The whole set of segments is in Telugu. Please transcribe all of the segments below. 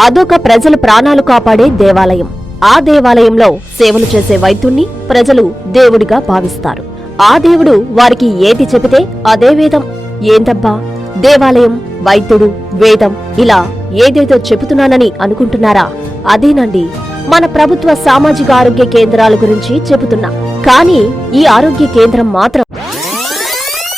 అదొక ప్రజల ప్రాణాలు కాపాడే దేవాలయం. ఆ దేవాలయంలో సేవలు చేసే వైద్యుణ్ణి ప్రజలు దేవుడిగా భావిస్తారు. ఆ దేవుడు వారికి ఏది చెబితే అదే వేదం. ఏందబ్బా? దేవాలయం వైద్యుడు వేదం ఇలా ఏదేదో చెబుతున్నానని అనుకుంటున్నారా? అదేనండి. మన ప్రభుత్వ సామాజిక ఆరోగ్య కేంద్రాల గురించి చెబుతున్నా. కానీ ఈ ఆరోగ్య కేంద్రం మాత్రం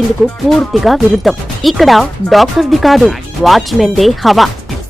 ఇందుకు పూర్తిగా విరుద్ధం. ఇక్కడ డాక్టర్ది కాదు వాచ్మెన్ దే హవా.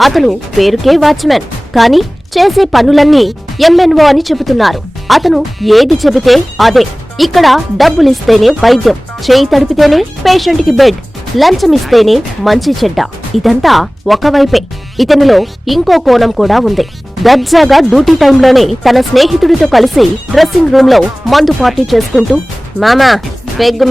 అతను పేరుకే వాచ్మెన్. కానీ చేసే పనులన్నీ ఎంఎన్ఓ అని చెబుతున్నారు. అతను ఏది చెబితే అదే. ఇక్కడ డబ్బులిస్తేనే వైద్యం చేయి తడిపితేనే పేషెంట్కి బెడ్ లంచం ఇస్తేనే మంచి చెడ్డ. ఇదంతా ఒకవైపే. ఇతనిలో ఇంకో కోణం కూడా ఉంది. దర్జాగా డ్యూటీ టైంలోనే తన స్నేహితుడితో కలిసి డ్రెస్సింగ్ రూమ్లో మందు పార్టీ చేసుకుంటూ మామా పెగ్గు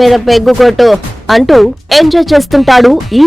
మీద పెగ్గు కొట్టు అంటూ ఎంజాయ్ చేస్తుంటాడు ఈ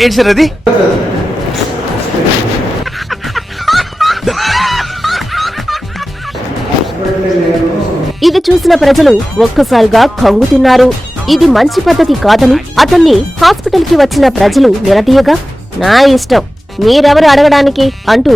ఏంటి సార్ అది? ఇది చూసిన ప్రజలు ఒక్కసారిగా కంగు తిన్నారు. ఇది మంచి పద్ధతి కాదని అతన్ని హాస్పిటల్కి వచ్చిన ప్రజలు నిలదీయగా నా ఇష్టం. మీరెవరు అడగడానికి? అంటూ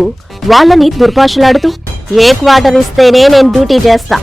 వాళ్ళని దుర్భాషలాడుతూ ఏ క్వార్టర్ ఇస్తేనే నేను డ్యూటీ చేస్తా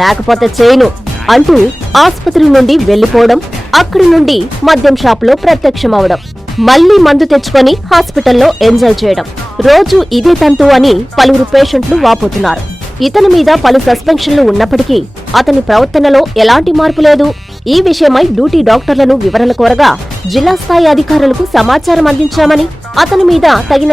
లేకపోతే చేయను అంటూ ఆసుపత్రి నుండి వెళ్ళిపోవడం అక్కడి నుండి మద్యం షాపులో ప్రత్యక్షమవడం మళ్ళీ మందు తెచ్చుకొని హాస్పిటల్లో ఎంజాయ్ చేయడం. రోజు ఇదే తంతు అని పలువురు పేషెంట్లు వాపోతున్నారు. ఇతని మీద పలు సస్పెన్షన్లు ఉన్నప్పటికీ అతని ప్రవర్తనలో ఎలాంటి మార్పు లేదు. ఈ విషయమై డ్యూటీ డాక్టర్లను వివరణ కోరగా జిల్లా స్థాయి అధికారులకు సమాచారం అందించామని అతని మీద తగిన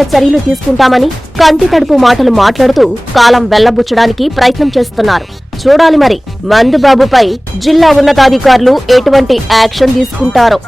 చర్యలు తీసుకుంటామని కంటి తడుపు మాటలు మాట్లాడుతూ కాలం వెళ్ళబుచ్చడానికి ప్రయత్నం చేస్తున్నారు. చూడాలి మరి మందుబాబుపై జిల్లా ఉన్నతాధికారులు ఎటువంటి యాక్షన్ తీసుకుంటారో.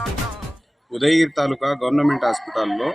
ఉదయగిరి తాలూకా గవర్నమెంట్ హాస్పిటల్లో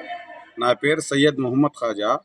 నా పేరు సయ్యద్ మొహమ్మద్ ఖాజా.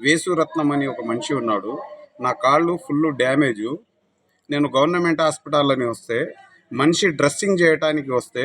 వేసురత్నం అని ఒక మనిషి ఉన్నాడు. నా కాళ్ళు ఫుల్ డ్యామేజు. నేను గవర్నమెంట్ హాస్పిటల్లోనే వస్తే మనిషి డ్రెస్సింగ్ చేయటానికి వస్తే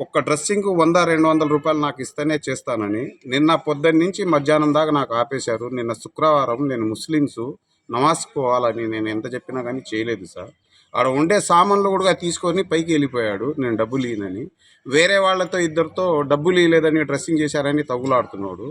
ఒక్క డ్రెస్సింగ్ వంద రెండు వందల రూపాయలు నాకు ఇస్తేనే చేస్తానని నిన్న పొద్దున్న నుంచి మధ్యాహ్నం దాకా నాకు ఆపేశారు. నిన్న శుక్రవారం నేను ముస్లిమ్స్ నమాజ్కి పోవాలని నేను ఎంత చెప్పినా కానీ చేయలేదు సార్. ఆడ ఉండే సామాన్లు కూడా తీసుకొని పైకి వెళ్ళిపోయాడు. నేను డబ్బులు ఇయనని వేరే వాళ్ళతో ఇద్దరితో డబ్బులు ఇయలేదని డ్రెస్సింగ్ చేశారని తగులాడుతున్నాడు.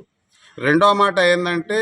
రెండో మాట ఏంటంటే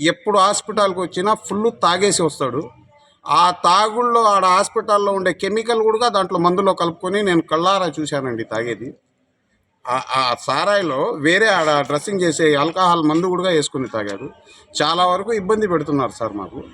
ఎప్పుడు హాస్పిటల్కి వచ్చినా ఫుల్ తాగేసి వస్తాడు. ఆ తాగుల్లో ఆడ హాస్పిటల్లో ఉండే కెమికల్ కూడా దాంట్లో మందులో కలుపుకొని నేను కళ్ళారా చూశానండి తాగేది. ఆ- సారాయిలో వేరే ఆడ డ్రెస్సింగ్ చేసే ఆల్కహాల్ మందు కూడా వేసుకుని తాగారు. చాలా వరకు ఇబ్బంది పెడుతున్నారు సార్ మాకు.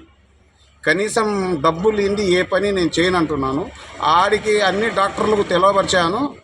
కనీసం డబ్బులు ఇంది ఏ పని నేను చేయను అంటున్నాను ఆడికి అన్ని డాక్టర్లకు తెలవపరిచాను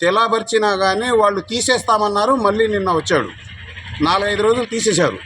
తెలవపరిచినా కానీ వాళ్ళు తీసేస్తామన్నారు మళ్ళీ నిన్న వచ్చాడు. నాలుగైదు రోజులు తీసేశారు.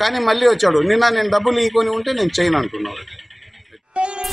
కానీ మళ్ళీ వచ్చాడు. నిన్న నేను డబ్బులు ఇవ్వకొని ఉంటే నేను చేయను అంటున్నాడు